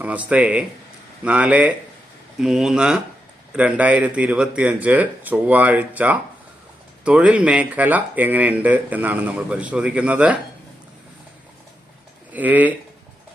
നമസ്തേ. നാല് മൂന്ന് രണ്ടായിരത്തി ഇരുപത്തിയഞ്ച് ചൊവ്വാഴ്ച തൊഴിൽ മേഖല എങ്ങനെയുണ്ട് എന്നാണ് നമ്മൾ പരിശോധിക്കുന്നത്. ഈ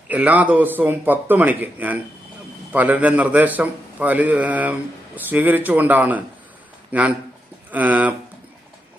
എല്ലാ ദിവസവും പത്ത് മണിക്ക് ഞാൻ പലരുടെ നിർദ്ദേശം പാലി സ്വീകരിച്ചുകൊണ്ടാണ് ഞാൻ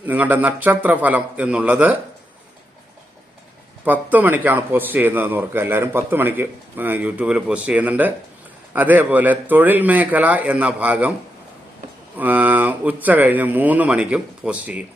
നിങ്ങളുടെ നക്ഷത്ര ഫലം എന്നുള്ളത് പത്ത് മണിക്കാണ് പോസ്റ്റ് ചെയ്യുന്നതെന്ന് ഓർക്കുക. എല്ലാവരും പത്ത് മണിക്ക് യൂട്യൂബിൽ പോസ്റ്റ് ചെയ്യുന്നുണ്ട്. അതേപോലെ തൊഴിൽ മേഖല എന്ന ഭാഗം ഉച്ച കഴിഞ്ഞ് മൂന്ന് മണിക്കും പോസ്റ്റ് ചെയ്യും.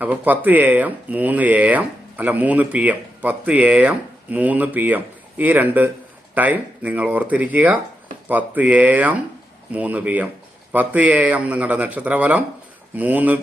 അപ്പോൾ പത്ത് എ എം മൂന്ന് എ എം അല്ല മൂന്ന് പി എം പത്ത് എ എം മൂന്ന് പി എം. ഈ രണ്ട് ടൈം നിങ്ങൾ ഓർത്തിരിക്കുക. പത്ത് എ എം മൂന്ന് പി എം. പത്ത് എ എം നിങ്ങളുടെ നക്ഷത്രഫലം മൂന്ന്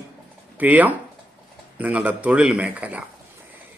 പി എം നിങ്ങളുടെ തൊഴിൽ മേഖല.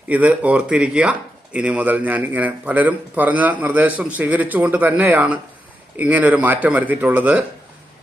ഇത് ഓർത്തിരിക്കുക. ഇനി മുതൽ ഞാൻ ഇങ്ങനെ പലരും പറഞ്ഞ നിർദ്ദേശം സ്വീകരിച്ചുകൊണ്ട് തന്നെയാണ് ഇങ്ങനെ ഒരു മാറ്റം വരുത്തിയിട്ടുള്ളത്.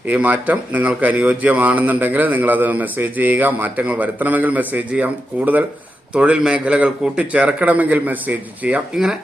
ഈ മാറ്റം നിങ്ങൾക്ക് അനുയോജ്യമാണെന്നുണ്ടെങ്കിൽ നിങ്ങളത് മെസ്സേജ് ചെയ്യുക. മാറ്റങ്ങൾ വരുത്തണമെങ്കിൽ മെസ്സേജ് ചെയ്യാം. കൂടുതൽ തൊഴിൽ മേഖലകൾ കൂട്ടിച്ചേർക്കണമെങ്കിൽ മെസ്സേജ് ചെയ്യാം. ഇങ്ങനെ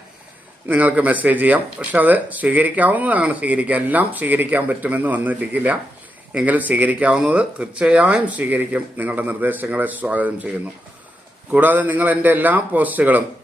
നിങ്ങൾക്ക് മെസ്സേജ് ചെയ്യാം. പക്ഷെ അത് സ്വീകരിക്കാവുന്നതാണ് സ്വീകരിക്കുക. എല്ലാം സ്വീകരിക്കാൻ പറ്റുമെന്ന് വന്നിട്ടില്ല. എങ്കിലും സ്വീകരിക്കാവുന്നത് തീർച്ചയായും സ്വീകരിക്കും. നിങ്ങളുടെ നിർദ്ദേശങ്ങളെ സ്വാഗതം ചെയ്യുന്നു. കൂടാതെ നിങ്ങൾ എന്റെ എല്ലാ പോസ്റ്റുകളും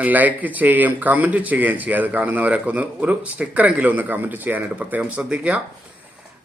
ലൈക്ക് ചെയ്യുകയും കമന്റ് ചെയ്യുകയും ചെയ്യുക. അത് കാണുന്നവരൊക്കെ ഒന്ന് ഒരു സ്റ്റിക്കറെങ്കിലും ഒന്ന് കമന്റ് ചെയ്യാനായിട്ട് പ്രത്യേകം ശ്രദ്ധിക്കുക.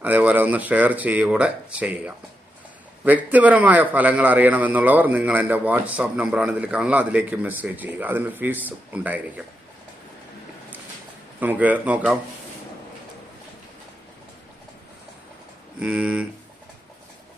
അതേപോലെ ഒന്ന് ഷെയർ ചെയ്യുക കൂടെ ചെയ്യുക. വ്യക്തിപരമായ ഫലങ്ങൾ അറിയണമെന്നുള്ളവർ നിങ്ങൾ എന്റെ വാട്സാപ്പ് നമ്പറാണ് ഇതിൽ കാണുക അതിലേക്ക് മെസ്സേജ് ചെയ്യുക. അതിന് ഫീസ് ഉണ്ടായിരിക്കും. നമുക്ക് നോക്കാം.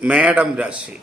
മേഡം രാശി.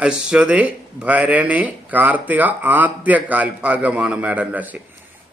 അശ്വതി ഭരണി കാർത്തിക ആദ്യ കാൽഭാഗമാണ് മേടം രാശി.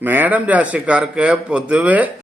മേടം രാശിക്കാർക്ക് പൊതുവെ